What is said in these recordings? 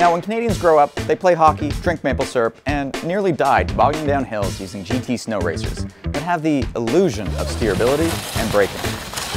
Now, when Canadians grow up, they play hockey, drink maple syrup, and nearly die bogging down hills using GT snow racers that have the illusion of steerability and braking.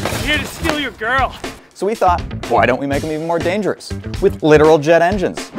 I'm here to steal your girl. So we thought, why don't we make them even more dangerous with literal jet engines?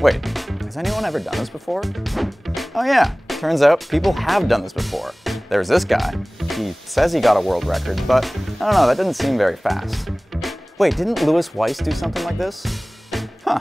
Wait, has anyone ever done this before? Oh yeah, turns out people have done this before. There's this guy. He says he got a world record, but I don't know, that didn't seem very fast. Wait, didn't Lewis Weiss do something like this? Huh,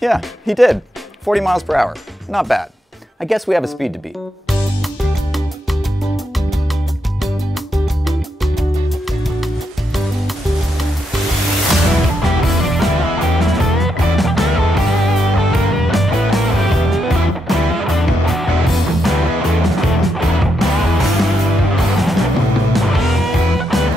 yeah, he did. 40 miles per hour. Not bad. I guess we have a speed to beat.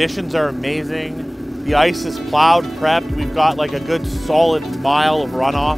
Conditions are amazing. The ice is plowed, prepped. We've got like a good solid mile of runoff.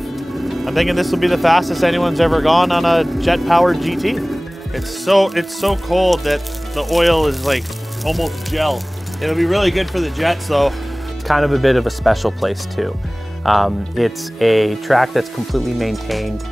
I'm thinking this will be the fastest anyone's ever gone on a jet-powered GT. It's so it's so cold that the oil is like almost gel. It'll be really good for the jets though. kind of a bit of a special place too. Um, it's a track that's completely maintained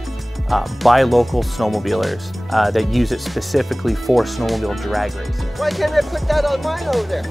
uh, by local snowmobilers uh, that use it specifically for snowmobile drag racing. Why can't I put that on mine over there?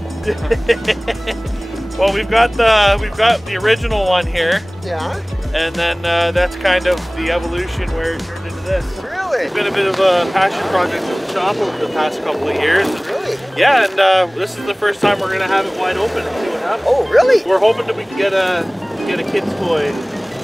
Well, we've got the we've got the original one here, Yeah, and then uh, that's kind of the evolution where it turned into this. really? It's been a bit of a passion project for the shop over the past couple of years. Really? Yeah, and uh, this is the first time we're gonna have it wide open and see what happens. Oh, really? We're hoping that we can get a get a kid's toy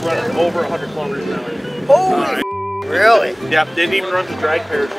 running over 100 kilometers an hour. Holy f- Really? Yeah, didn't even run the drag parachute.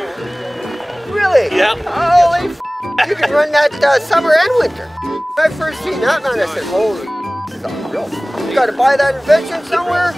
Really? Yeah. Holy f- You can run that uh, summer and winter. When I first seen that man, I said, holy this is unreal. You gotta buy that invention somewhere?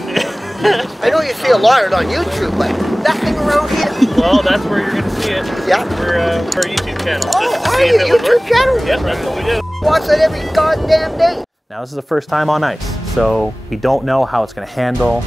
I know you see a lot of it on YouTube, but that thing around here? Well, that's where you're gonna see it. Yeah. For, uh, for our YouTube channel. Oh, Just are you? it work. YouTube channel? Yep, that's what we do. Watch that every goddamn day. Now this is the first time on ice, so we don't know how it's going to handle.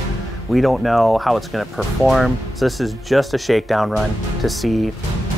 We don't know how it's going to perform. So this is just a shakedown run to see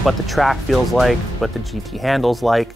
what the track feels like, what the GT handles like.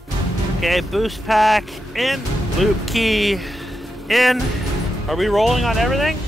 Okay, boost pack in, loop key in. Are we rolling on everything?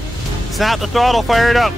Snap the throttle, fire it up.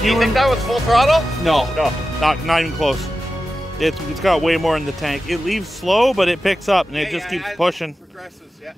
Do you think that was full throttle? No, no, not not even close. It's it's got way more in the tank. It leaves slow, but it picks up and it just keeps pushing. Progresses, yeah.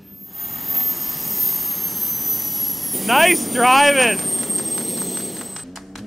Nice driving.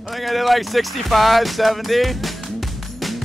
I think I did like 65, 70,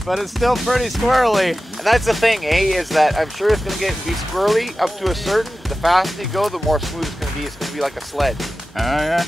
but it's still pretty squirrely. And that's the thing, eh, is that I'm sure it's gonna get be squirrely up to a certain. The faster you go, the more smooth it's gonna be. It's gonna be like a sled. Oh yeah,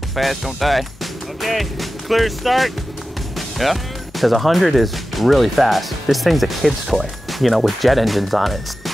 go fast, don't die. Okay, clear start. Yeah. Because 100 is really fast. This thing's a kid's toy, you know, with jet engines on it.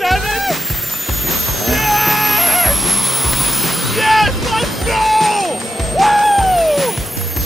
107? Yes! Yes, let's go! Woo!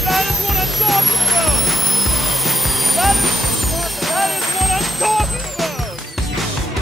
That is what I'm talking about! That is, that is what I'm talking about!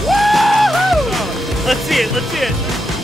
Woo! Let's see it, let's see it.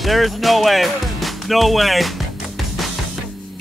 There is no way. No way.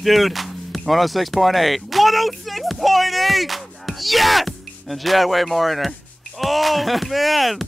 Dude, 106.8. 106.8! Yes! And she had way more in her. Oh man!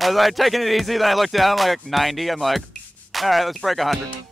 I was like taking it easy, then I looked down I'm like 90. I'm like, all right, let's break 100.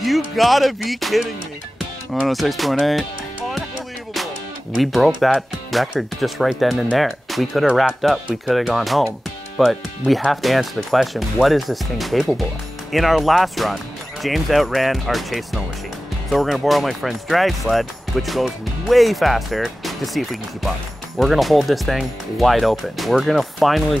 You gotta be kidding me. 106.8. Unbelievable. we broke that record just right then and there. We could have wrapped up, we could have gone home. But we have to answer the question what is this thing capable of? In our last run, James outran our chase snow machine. So we're gonna borrow my friend's drag sled, which goes way faster, to see if we can keep up. We're gonna hold this thing wide open. We're gonna finally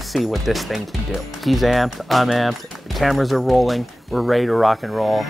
see what this thing can do. He's amped, I'm amped, cameras are rolling, we're ready to rock and roll.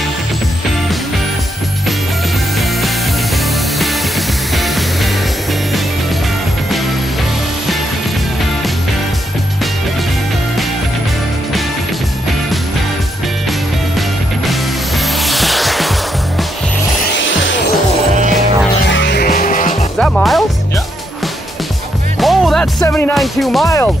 Oh, that's 79.2 miles.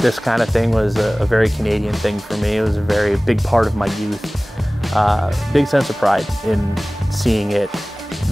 This kind of thing was a, a very Canadian thing for me. It was a very big part of my youth. Uh, big sense of pride in seeing it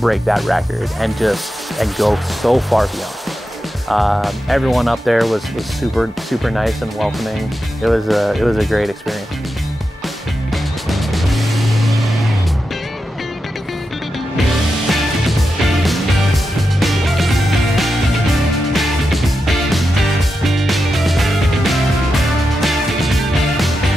break that record and just and go so far beyond. Um, everyone up there was, was super super nice and welcoming. It was a it was a great experience.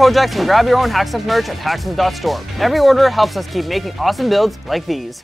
Projects and grab your own Hacksmith merch at hacksmith.store. Every order helps us keep making awesome builds like these.